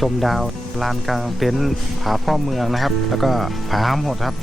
ชมดาวลานกลางเต็นท์ผาพ่อเมืองนะครับ แล้วก็ผาห้ามหดครับ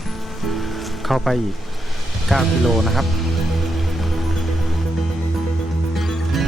เข้าไปอีก 9 กิโลนะครับ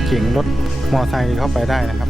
เข่งรถมอไซค์เข้าไปได้นะครับ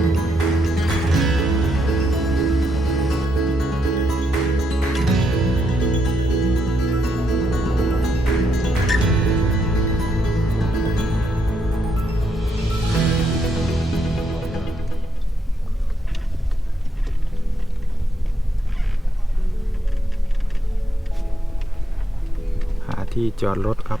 จอดรถครับ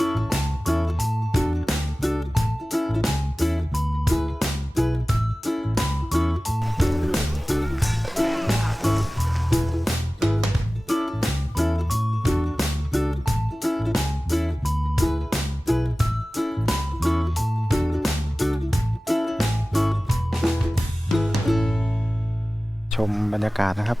มบรรยากาศนะครับ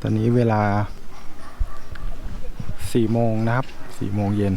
ตอนนี้เวลา4โมงนะครับ4โมงเย็น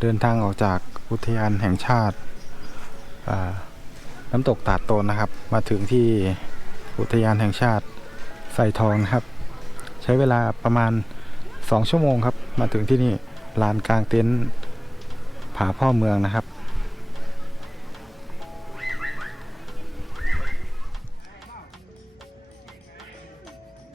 เดินทางออกจากอุทยานแห่งชาติน้ำตกตาดโตนนะครับ มาถึงที่อุทยานแห่งชาติไซทองนะครับ ใช้เวลาประมาณ 2 ชั่วโมงครับ มาถึงที่นี่ลานกลางเต็นท์ผาพ่อเมืองนะครับ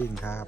ปิ้งครับ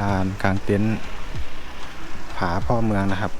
ลานกลางเต็นท์ผาพ่อเมืองนะครับ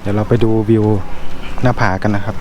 เดี๋ยวเราไปดูวิวหน้าผากันนะครับ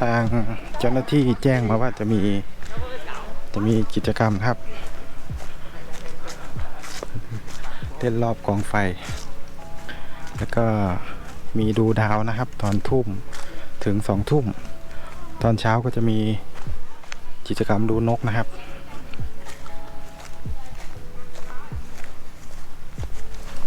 ทางเจ้าหน้าที่แจ้งมาว่าจะมีจะมีกิจกรรมครับ เต้นรอบกองไฟ แล้วก็มีดูดาวนะครับ ตอนทุ่มถึงสองทุ่ม ตอนเช้าก็จะมีกิจกรรมดูนกนะครับ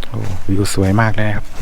โอ้วิวสวยมากเลยครับ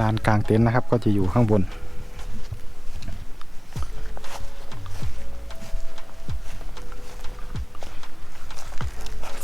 ลานกลางเต็นท์นะครับ ก็จะอยู่ข้างบน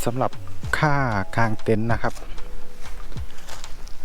สำหรับค่ากลางเต็นท์นะครับ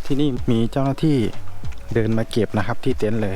ที่นี่มีเจ้าหน้าที่เดินมาเก็บนะครับที่เต็นท์เลย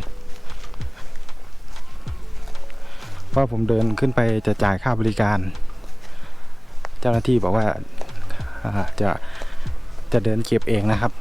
เพราผมเดินขึ้นไปจะจ่ายค่าบริการ เจ้าหน้าที่บอกว่าจะจะเดินเก็บเองนะครับ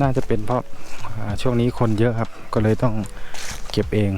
น่าจะเป็นเพราะช่วงนี้คนเยอะครับ ก็เลยต้องเก็บเอง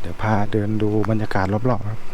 เดี๋ยวพาเดินดูบรรยากาศรอบๆครับ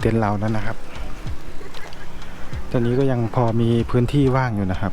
เต็นท์เราแล้วนะครับ ตอนนี้ก็ยังพอมีพื้นที่ว่างอยู่นะครับ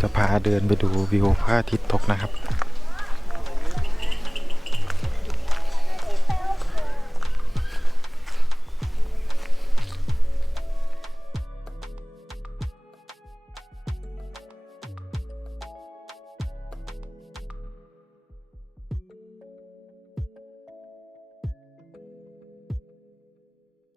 จะพาเดินไปดูวิวพระอาทิตย์ตกนะครับ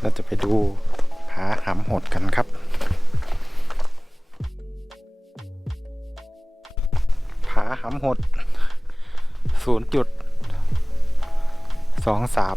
เราจะไปดูผาหำหดกันครับ ผาหำหดศูนย์จุดสองสาม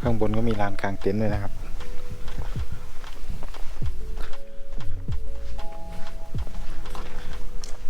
ข้างบนก็มีลานกลางเต็นท์ด้วยนะครับ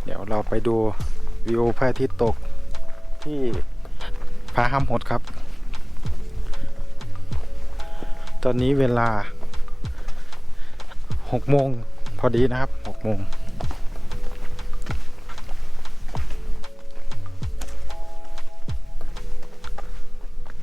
เดี๋ยวเราไปดูวิวพระอาทิตย์ตกที่ผาหำหดครับ ตอนนี้เวลาหกโมงพอดีนะครับหกโมง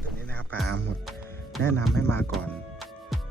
ตอนนี้นะครับป่าหมดแนะนำให้มาก่อน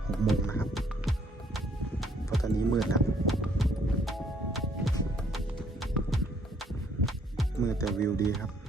หกโมงนะครับ เพราะตอนนี้มืดครับมืดแต่วิวดีครับ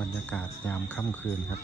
บรรยากาศยามค่ำคืนครับ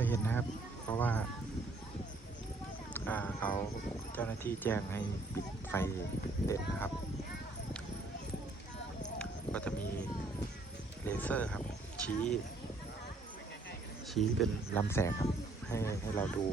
อยเห็นนะครับ เพราะว่าอ่าเขาเจ้าหน้าที่แจ้งให้ปิดไฟปิดเต็นท์นะครับ ก็จะมีเลเซอร์ครับ ชี้ ชี้เป็นลำแสงครับ ให้ให้เราดู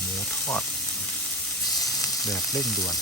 หมูทอดแบบเร่งด่วน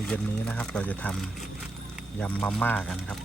เมนูเย็นนี้นะครับ เราจะทำยำมาม่ากันครับ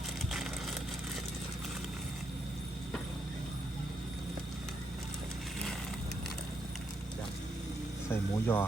ใส่หมูยอ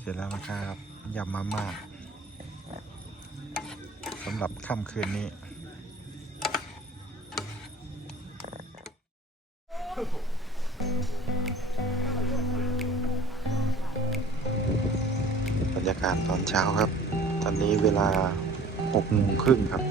เสร็จแล้วนะครับยำมาม่าสำหรับค่ำคืนนี้ รรยากาศตอนเช้าครับ ตอนนี้เวลาหกโมงครึ่งครับ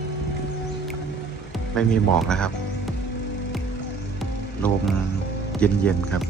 ไม่มีหมอกนะครับ ลมเย็นๆครับ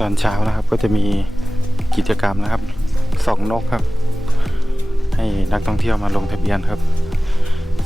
ตอนเช้านะครับก็จะมีกิจกรรมนะครับ สองนกครับ ให้นักท่องเที่ยวมาลงทะเบียนครับ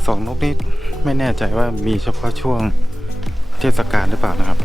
สองนกนี่ไม่แน่ใจว่ามีเฉพาะช่วงเทศกาลหรือเปล่านะครับ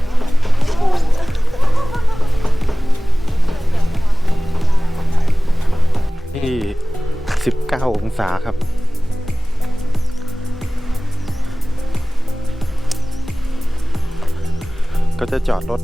ที่ 19 องศาครับ ก็จะจอดรถ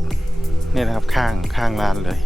นี่นะครับข้างข้างลานเลย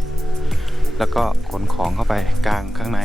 แล้วก็ขนของเข้าไปกลางข้างใน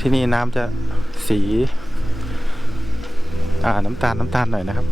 ที่นี่น้ำจะสี อ่าน้ำตาลน้ำตาลหน่อยนะครับ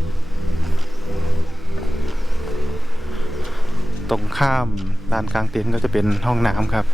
ตรงข้ามลานกลางเต็นท์ก็จะเป็นห้องน้ำครับ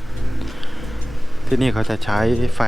ที่นี่เขาจะใช้ไฟ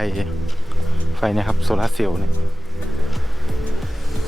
ฟเนะครับโซลาร์เซลล์เนี่ย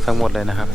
ทั้งหมดเลยนะครับ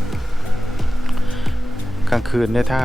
กลางคืนเนี่ยถ้า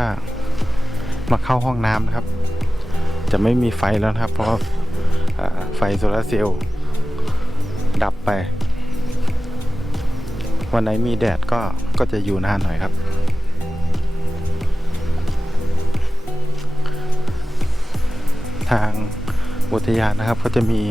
มาเข้าห้องน้ำนะครับ จะไม่มีไฟแล้วนะครับ เพราะไฟโซลาร์เซลล์ดับไป วันไหนมีแดดก็ก็จะอยู่นานหน่อยครับ ทางอุทยานนะครับก็จะมี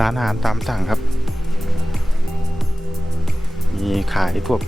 ร้านอาหารตามสั่งครับ มีขายพวก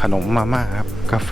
ขนมมาม่าครับ กาแฟ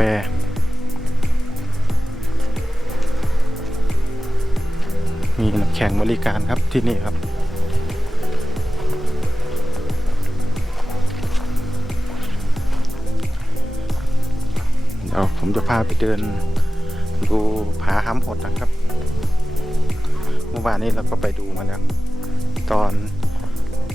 มีน้ำแข็งบริการครับที่นี่ครับเดี๋ยวผมจะพาไปเดินดูผาห้ำหดนะครับ เมื่อวานนี้เราก็ไปดูมาแล้ว ตอน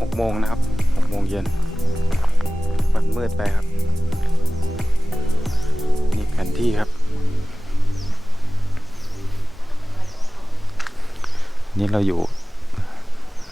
หกโมงนะครับหกโมงเย็น มันมืดไปครับ นี่แผนที่ครับ นี่เราอยู่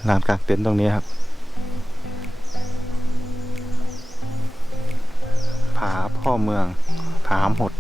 ลานกลางเต็นท์ตรงนี้ครับ ผาพ่อเมือง ผาหำหด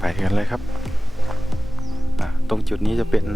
ไปกันเลยครับตรงจุดนี้จะเป็น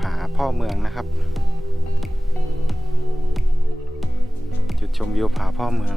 ผาพ่อเมืองนะครับ จุดชมวิวผาพ่อเมือง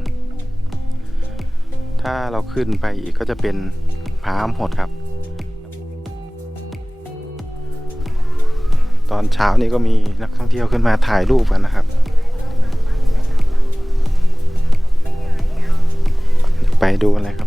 ถ้าเราขึ้นไปอีกก็จะเป็นผาหำหดครับ ตอนเช้านี้ก็มีนักท่องเที่ยวขึ้นมาถ่ายรูปกันนะครับ ไปดูกันเลยครับ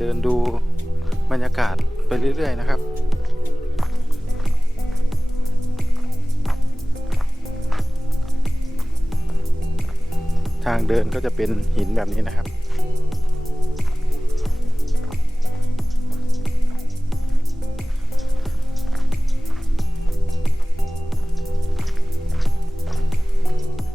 เดินดูบรรยากาศไปเรื่อย ๆ นะครับ ทางเดินก็จะเป็นหินแบบนี้นะครับ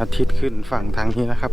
อาทิตย์ขึ้นฝั่งทางนี้นะครับ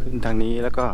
ขึ้นทางนี้แล้วก็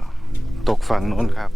ตกฝั่งโน้นครับ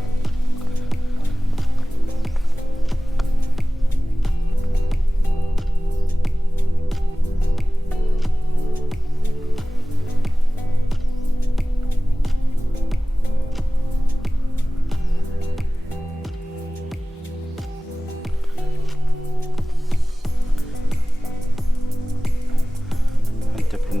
จะเป็น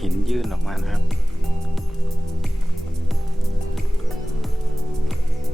หินยื่นออกมานะครับ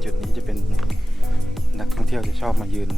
จุดนี้จะเป็นนักท่องเที่ยวจะชอบมายืน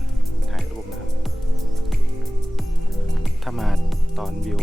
ถ่ายรูปนะครับ ถ้ามาตอนวิว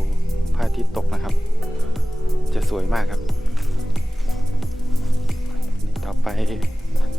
พระอาทิตย์ตกนะครับ จะสวยมากครับ นี่ต่อไป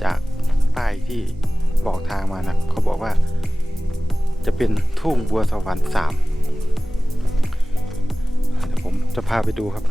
จากป้ายที่บอกทางมานะเขาบอกว่า จะเป็นทุ่งบัวสวรรค์สามเดี๋ยวผม จะพาไปดูครับ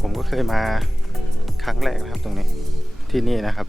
ผมก็เคยมาครั้งแรกนะครับตรงนี้ที่นี่นะครับ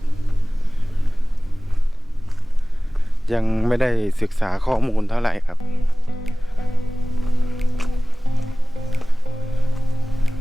ยังไม่ได้ศึกษาข้อมูลเท่าไหร่ครับ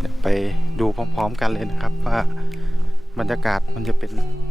เดี๋ยวไปดูพร้อม ๆ กันเลยนะครับ ว่าบรรยากาศมันจะเป็น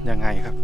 ยังไงครับ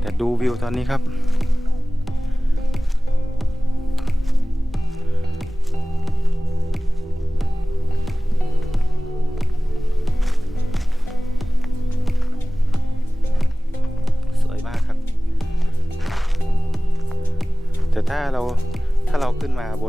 แต่ดูวิวตอนนี้ครับ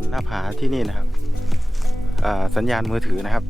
นหน้าผาที่นี่นะครับสัญญาณมือถือนะครับ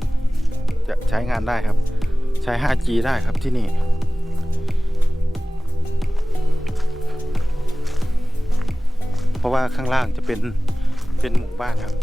จะใช้งานได้ครับ ใช้ 5G ได้ครับที่นี่เพราะว่าข้างล่างจะเป็นเป็นหมู่บ้านครับ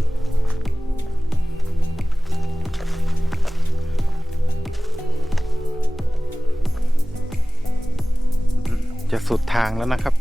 จะสุดทางแล้วนะครับ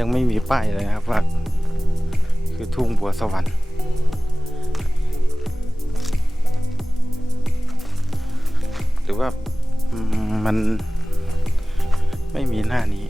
ยังไม่มีป้ายเลยนะครับว่า คือทุ่งบัวสวรรค์หรือว่ามันไม่มีหน้านี้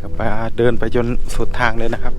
ครับไปเดินไปจนสุดทางเลยนะครับ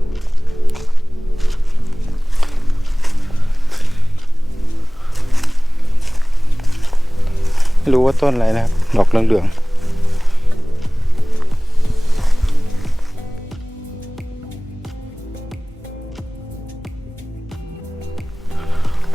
ไม่รู้ว่าต้นอะไรนะครับ ดอกเหลืองๆ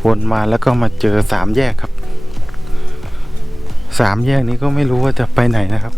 วนมาแล้วก็มาเจอสามแยกครับสามแยกนี้ก็ไม่รู้ว่าจะไปไหนนะครับ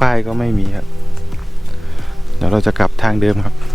ป้ายก็ไม่มีครับ เดี๋ยวเราจะกลับทางเดิมครับ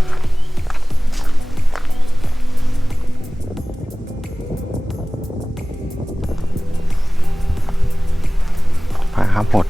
ผาหมด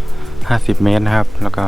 50 เมตรนะครับ แล้วก็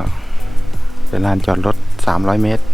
เป็นลานจอดรถ 300 เมตร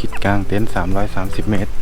จิตกลางเต็นท์330 เมตร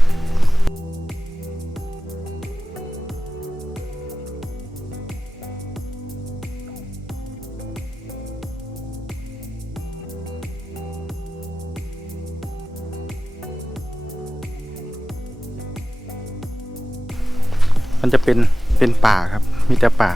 มันจะเป็นเป็นป่าครับ มีแต่ป่า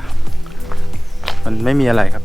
ไม่มีอะไรครับ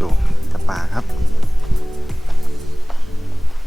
ดูแต่ป่าครับ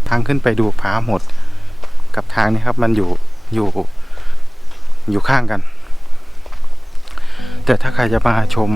ทางขึ้นไปดูผาหมด กับทางนี้ครับ มันอยู่อยู่อยู่ข้างกัน แต่ถ้าใครจะมาชม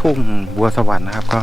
ทุ่งบัวสวรรค์นะครับ ก็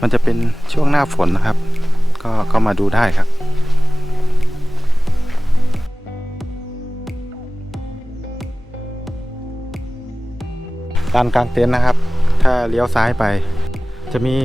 มันจะเป็นช่วงหน้าฝนนะครับ ก็ก็มาดูได้ครับลานกลางเต็นท์นะครับ ถ้าเลี้ยวซ้ายไป จะมี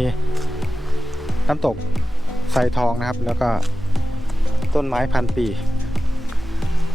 น้ำตกไซทองนะครับ แล้วก็ต้นไม้พันปี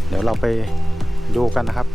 เดี๋ยวเราไปดูกันนะครับ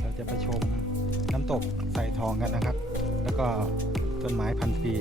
เราจะไปชมน้ำตกไซทองกันนะครับ แล้วก็ต้นไม้พันปี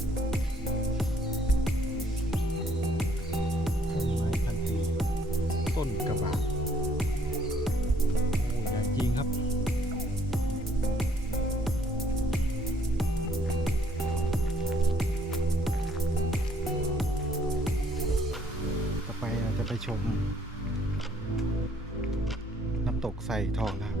ตกใส่ทองนะครับ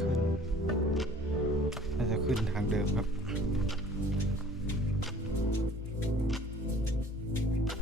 ขึ้น น่าจะขึ้นทางเดิมครับ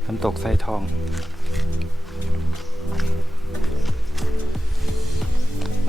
น้ำตกไซทอง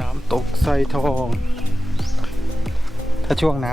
น้ำตกไซทอง ถ้าช่วงน้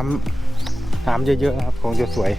ำน้ำเยอะๆนะครับคงจะสวย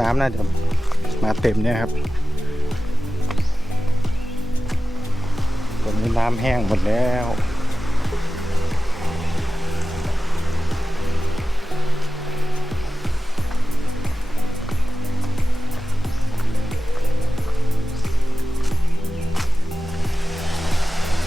น้ำน่าจะมาเต็มเนี่ยครับ นี้น้ำแห้งหมดแล้ว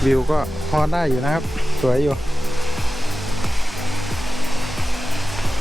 วิวก็พอได้อยู่นะครับ สวยอยู่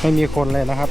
ไม่มีคนเลยนะครับ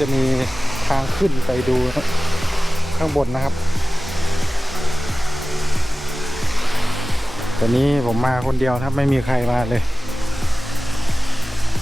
จะมีทางขึ้นไปดูข้างบนนะครับ ตอนนี้ผมมาคนเดียวนะครับไม่มีใครมาเลย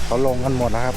เขาลงกันหมดแล้วครับ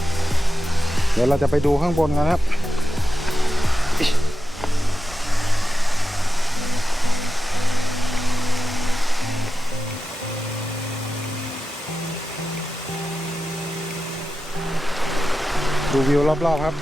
เดี๋ยวเราจะไปดูข้างบนกันครับดูวิวรอบๆครับ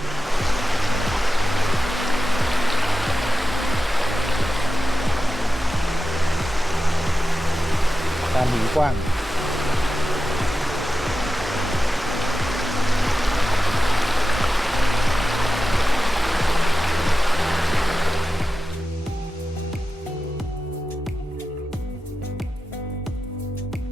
ตามหินกว้าง